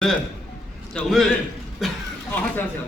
네. 자 오늘- 어 하세요 하세요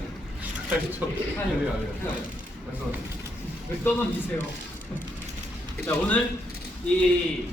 저 아니요 왜 떠넘기세요? 자 오늘 이,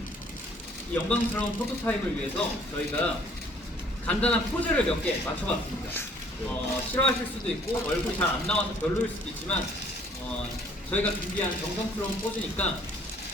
이 영광스러운 포토타임을 위해서 저희가 간단한 포즈를 몇 개 맞춰봤습니다. 어, 싫어하실 수도 있고 얼굴이 잘 안 나와서 별로일 수도 있지만 어, 저희가 준비한 정성스러운 포즈니까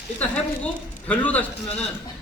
일단 해보고 별로다 싶으면은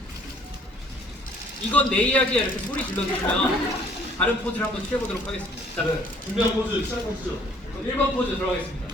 이건 내 이야기야 이렇게 소리 질러주시면 다른 포즈를 한번 취해보도록 하겠습니다 자, 네. 준비한 포즈 시작하시죠. 그럼 1번 포즈 들어가겠습니다.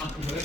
아, 그거요?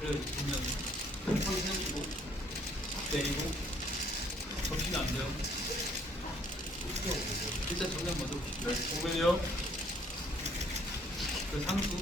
그래도 보면 손 세우시고 내리고 접시는 안 돼요. 일단 정면 먼저. 네. 정면이요. 그 상수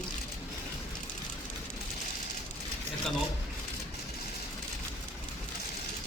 약간 업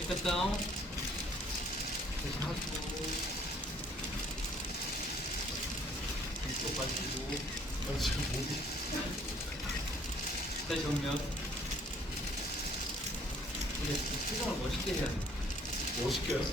약간 다운 다시 하고 이쪽 빠지고 아, 지금 목이. 다시 정면 이제 표정을 멋있게 해야 돼 멋있게요. 네.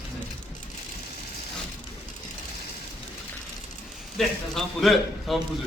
네, 자 다음 포즈 네. 다음 포즈.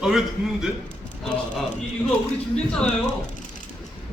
아 왜 눕는데? 아 아. 이, 이거 우리 준비했잖아요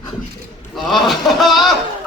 아.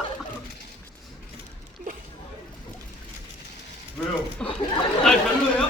왜요? 아 별로예요?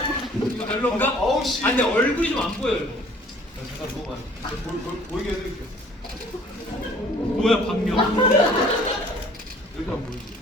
이거 별로인가? 아우, 씨. 아 근데 얼굴이 좀 안 보여 이거 아, 잠깐 누워봐요. 보, 보, 보이게 해드릴게요. 뭐야 박명 이렇게 안 보이지?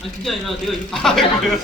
아니 그게 아니라 내가 이렇게 아 그래요?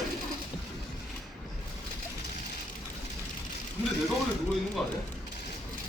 근데 내가 원래 누워 있는 거 아니야?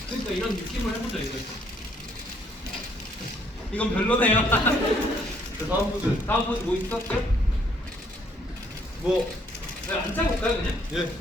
그러니까 이런 느낌을 해보자 이거 이건 별로네요 자, 다음 포즈. 다음 포즈 뭐 있어? 뭐 내가 앉아볼까요 그냥? 예.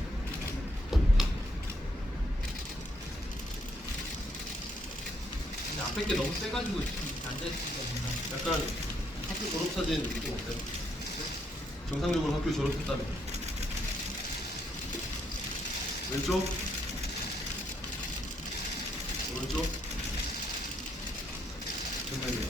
근데 앞에 게 너무 세가지고 지금 앉아있으니까 약간 학교 졸업 사진 느낌 어때요? 정상적으로 학교 졸업했다면 왼쪽 오른쪽 정면이요.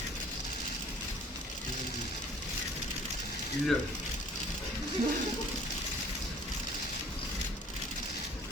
일렬.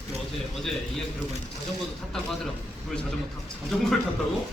그 어제 어제 이야기 들어보니까 자전거도 탔다고 하더라고 왜 자전거 탔 자전거를 탔다고?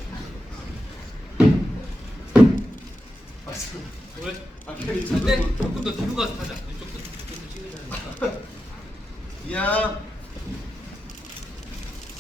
맞습니다 왜? 아 괜히 근데 자전거 조금 더 뒤로 가서 타자. 이쪽도 이쪽도 찍으셔야 되니까 야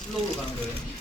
슬로우로 가는 거예요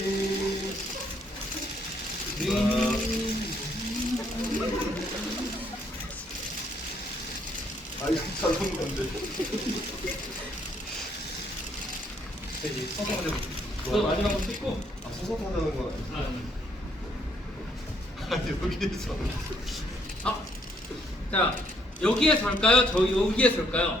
여기에 설까요? 저 여기에 설까요?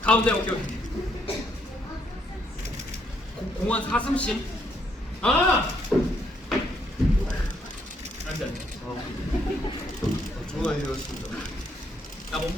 가운데 오케이. 고- 공원 사슴심. 아! 안돼 안돼. 아, 좋은 아이디어였습니다 나봄.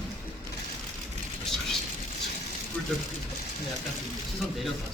근데 약간 좀 시선 내려서 하자.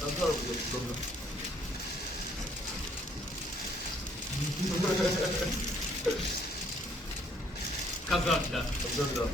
딴 사람 감사합니다. 감사합니다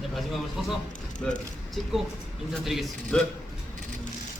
네, 마지막으로 서서 네 찍고 인사드리겠습니다. 네.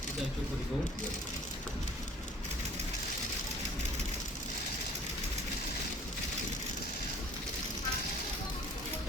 일단 이쪽 그리고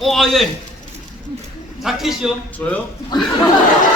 어, 아, 예. 자켓이요. 저요?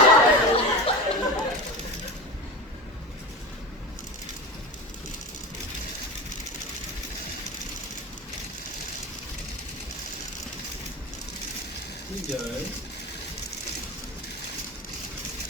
hin절.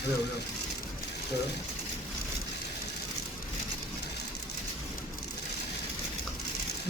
왜요 왜요 저요?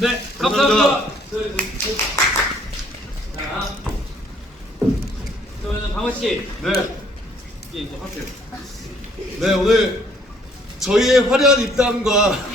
네, 감사합니다. 자, 그러면 방원 씨, 네. 이제 이제 할게요. 네 오늘 저희의 화려한 입담과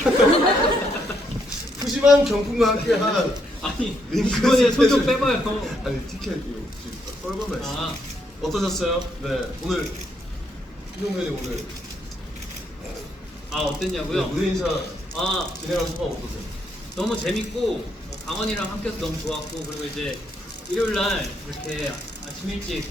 푸짐한 경품과 함께한 아니 링크 이번에 손 좀 스페셜. 빼봐요. 아니 티켓 이거 지금 뻘건나 있어. 아 어떠셨어요? 네 오늘 희동현이 오늘 아 네, 어땠냐고요? 무대 인사 아 진행한 소감 어떠세요? 너무 재밌고 뭐 강원이랑 함께해서 너무 좋았고 그리고 이제 일요일 날 이렇게 아침 일찍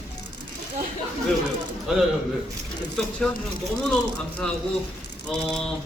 왜요 왜요? 아니 아니 아니 왜? 객석 채워주셔서 너무 너무 감사하고 어,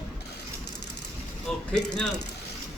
어 그- 그냥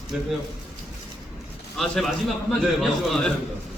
네 그냥 아 제 마지막 한마디요. 네 마지막 아, 예. 인사입니다.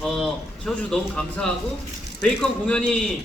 어 채워주셔서 너무 감사하고 베이컨 공연이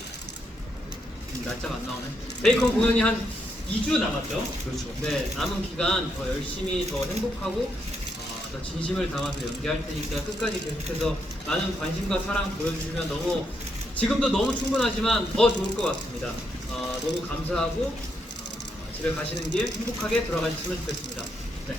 음, 날짜가 안 나오네. 베이컨 공연이 한 2주 남았죠. 그렇죠. 네, 남은 기간 더 열심히 더 행복하고 어, 더 진심을 담아서 연기할 테니까 끝까지 계속해서 많은 관심과 사랑 보여주시면 너무 지금도 너무 충분하지만 더 좋을 것 같습니다. 어, 너무 감사하고 어, 집에 가시는 길 행복하게 돌아가셨으면 좋겠습니다. 네.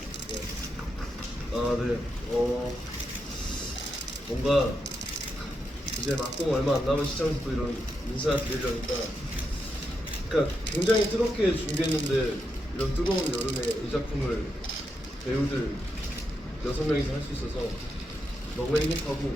아, 네. 어, 뭔가 이제 막공 얼마 안 남은 시점에서 또 이런 인사 드리려니까 그러니까 굉장히 뜨겁게 준비했는데 이런 뜨거운 여름에 이 작품을 배우들 여섯 명이서 할 수 있어서 너무 행복하고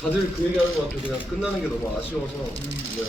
다들 그 얘기하는 것 같아요. 그냥 끝나는 게 너무 아쉬워서 네.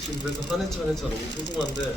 지금 그래서 한 회차 한 회차 너무 소중한데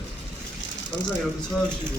항상 이렇게 찾아주시고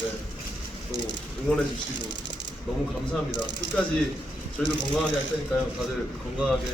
네. 또 응원해 주시고 너무 감사합니다. 끝까지 저희도 건강하게 할 테니까요. 다들 건강하게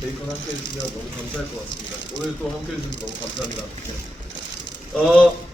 베이컨 함께 해주시면 너무 감사할 것 같습니다. 오늘 또 함께 해주셔서 너무 감사합니다. 네. 어,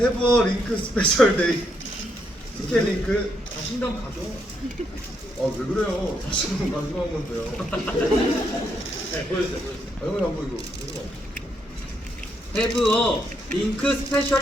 해버 링크 스페셜 데이 티켓 링크 자신감 가져. 아 왜 그래요? 다시 한번 마지막 건데요. 네, 보여주세요. 보여주세요. 아 형이 안 보이고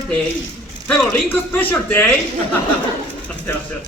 day. Have a link special day. 맞아요, 맞아요.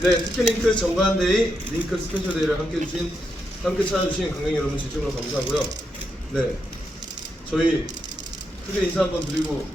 네, 티켓 링크 정관데이 링크 스페셜 데이를 함께 해주신 함께 찾아주신 관객 여러분 진심으로 감사하고요. 네, 저희 크게 인사 한번 드리고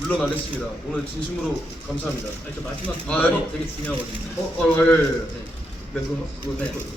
물러나겠습니다. 오늘 진심으로 감사합니다. 아니, 저 마지막 아, 예. 되게 중요하거든요. 어, 어, 예, 예, 예. 네. 네, 그거 그거 네. 됐거든요.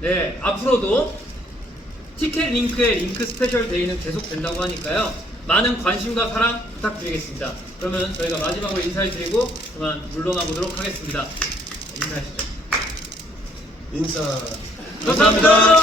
네, 앞으로도 티켓 링크의 링크 스페셜 데이는 계속 된다고 하니까요. 많은 관심과 사랑 부탁드리겠습니다. 그러면 저희가 마지막으로 인사를 드리고 그만 물러나 보도록 하겠습니다. 인사하시죠. 인사. 감사합니다.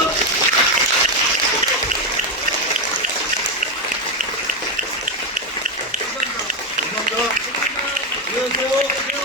감사합니다. 안녕하세요.